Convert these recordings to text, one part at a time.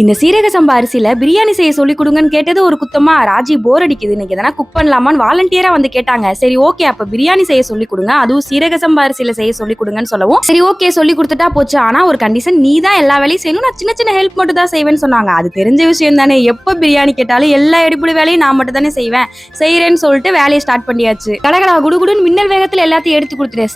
இந்த சீரக சம்பா அரிசியில பிரியாணி செய்ய சொல்லி கொடுங்கன்னு கேட்டது ஒரு குத்தமா ராஜி போர் அடிக்குது. இன்னைக்கு எதனா குக் பண்ணலாமான்னு வாலண்டியரா வந்து கேட்டாங்க. சரி ஓகே அப்ப பிரியாணி செய்ய சொல்லி கொடுங்க. அதுவும் சீரக சம்பா அரிசியில செய்ய சொல்லி கொடுங்கன்னு சொல்லவும். சரி ஓகே சொல்லி கொடுத்துட்டா போச்சு. ஆனா ஒரு கண்டிஷன் நீ தான் எல்லா வேலையும் செய்யணும். நான் சின்ன சின்ன ஹெல்ப் மட்டும் தான் செய்வேன்னு சொன்னாங்க. அது தெரிஞ்ச விஷயம் தானே. எப்ப பிரியாணி கேட்டாலும் எல்லா எடுப்புடி வேலையும் நான் மட்டும் தானே செய்வேன். செய்யறேன்னு சொல்லிட்டு வேலையை ஸ்டார்ட் பண்ணியாச்சு. கடகடா குடுகுடுன்னு மின்னல் வேகத்துல எல்லாத்தையும் எடுத்து கொடுத்துட்டேன்.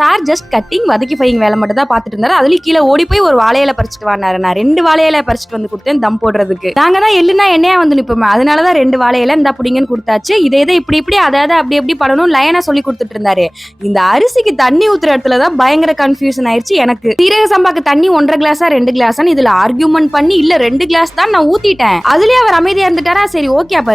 சார் ஜஸ்ட் கட்டிங் வதக்கி ஃபைங் வேலை மட்டும் தான் பாத்துட்டு இருந்தாரு. அதுலயும் கீழே ஓடி போய் ஒரு வாழையில பறிச்சுட்டு வானாரு நான் ரெண்டு வாழையில பறிச்சுட்டு வந்து கொடுத்தேன். தம் போடுறதுக்கு. நாங்க தான் எள்ளுனா எண்ணெயா வந்து நிப்போமே. அதனாலதான் ரெண்டு வாழையில இந்த புடிங்கன்னு கொடுத்தாச்சு. இதை இதை இப்படி இப்படி அதாவது அப்படி எப்படி பண்ணணும் லைனா சொல்லி கொடுத்துட்டு இருந்தாரு. இந்த அரிசிக்கு தண்ணி ஊத்துற இடத்துல தான் பயங்கர கன்ஃபியூஷன் ஆயிடுச்சு எனக்கு. சீரக சம்பாக்கு தண்ணி ஒன்றரை கிளாஸா ரெண்டு கிளாஸான்னு இதுல ஆர்கியூமெண்ட் பண்ணி இல்ல ரெண்டு கிளாஸ் தான் நான் ஊத்திட்டேன். அதுலயே அவர் அமைதியா இருந்துட்டாரா? சரி ஓகே அப்ப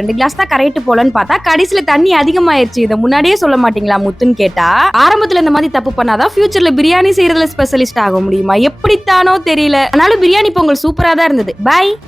ரெண்டு கிளாஸ் தான் கரெக்ட் போலன்னு பார்த்தா கடைசியில தண்ணி அதிகமாயிருச்சு. இதை முன்னாடியே சொல்ல மாட்டீங்களா முத்துன்னு கேட்டா? ஆரம்பத்துல இந்த மாதிரி தப்பு பண்ணாதான் ஃபியூச்சர்ல பிரியாணி செய்யறதுல ஸ்பெஷலிஸ்ட் ஆக முடியுமா? எப்படித்தானோ தெரியல. ஆனாலும் பிரியாணி பொங்கல் சூப்பரா தான் இருந்தது. பை